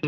แฟ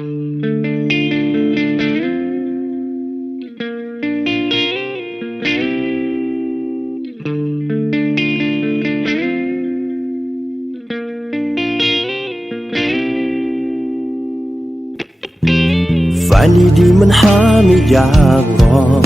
นดีๆมันหาไม่ยากหรอก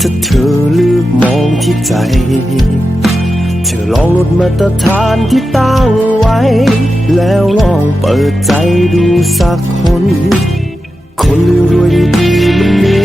ถ้าเธอเลือกมองที่ใจ เธอลองลดมาตรฐานที่ตั้งไว้ แล้วลองเปิดใจดูสักคน คนรวยดีๆมันมี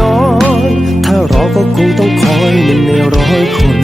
น้อย ถ้ารอก็คงต้องคอยหนึ่งในร้อยคน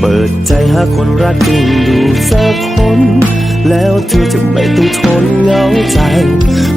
เปิดใจหาคนรักจริงดูสักคน แล้วเธอจะไม่ต้องทนเหงาใจ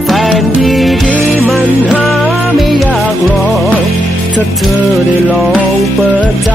แฟนดีๆมันหาไม่ยากหรอกถ้าเธอได้ลองเปิดใจ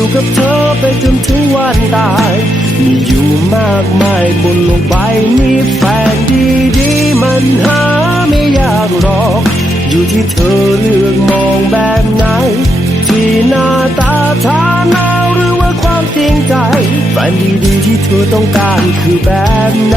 อยู่กับเธอไปจนถึงวันตาย มีอยู่มากมายบนโลกใบนี้แฟนดีๆมันหาไม่ยากหรอก อยู่ที่เธอเลือกมองแบบไหน ที่หน้าตาฐานะหรือว่าความจริงใจ แฟนดีๆที่เธอต้องการคือแบบไหน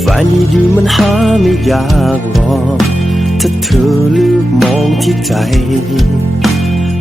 แฟนดีๆมันหาไม่ยากหรอก ถ้าเธอเลือกมองที่ใจ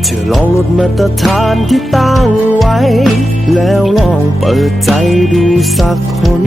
เธอลองลดมาตรฐานที่ตั้งไว้ แล้วลองเปิดใจดูสักคน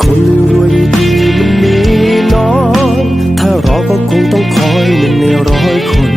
คนรวยดีมันมีน้อย ถ้ารอก็คงต้องคอยหนึ่งในร้อยคน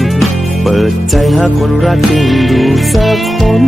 เปิดใจหาคนรักจริงดูสักคน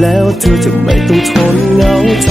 แล้วเธอจะไม่ต้องทนเหงาใจ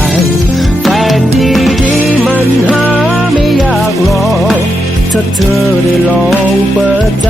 แฟนดีๆมันหาไม่ยากหรอก ถ้าเธอได้ลองเปิดใจ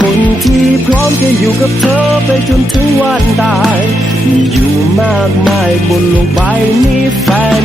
คนที่พร้อมจะอยู่กับเธอไปจนถึงวันตาย มีอยู่มากมายบนโลกใบนี้แฟน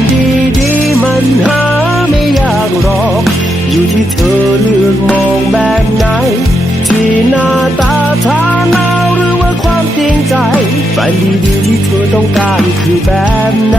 ดีๆมันหาไม่ยากหรอก อยู่ที่เธอเลือกมองแบบไหน ที่หน้าตาฐานะหรือว่าความจริงใจ แฟนดีๆที่เธอต้องการคือแบบไหน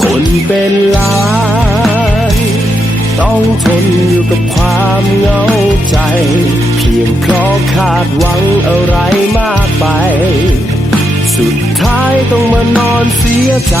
คนเป็นล้าน ต้องทนอยู่กับความเหงาใจ เพียงเพราะคาดหวังอะไรมากไป สุดท้ายต้องมานอนเสียใจ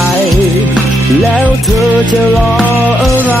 แล้วเธอจะรออะไร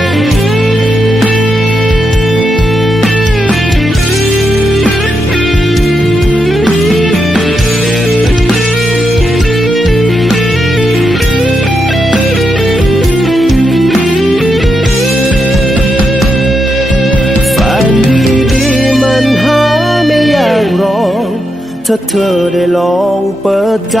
ถ้าเธอได้ลองเปิดใจ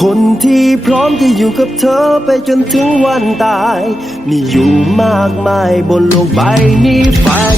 คนที่พร้อมจะอยู่กับเธอไปจนถึงวันตาย มีอยู่มากมายบนโลกใบนี้แฟน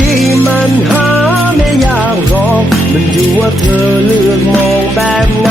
ดีๆมันหาไม่ยากหรอกมันอยู่ว่าเธอเลือกมองแบบไหน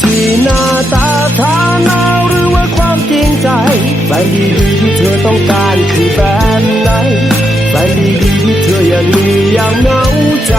ที่หน้าตาฐานะหรือว่าความจริงใจแฟนดีๆที่เธอต้องการคือแบบไหนแฟนดีๆที่เธออยังมีอย่างเหงาใจ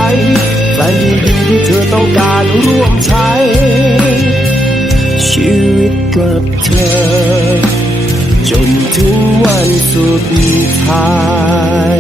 แฟนดีๆที่เธอต้องการร่วมใช้ ชีวิตกับเธอ จนถึงวันสุดท้าย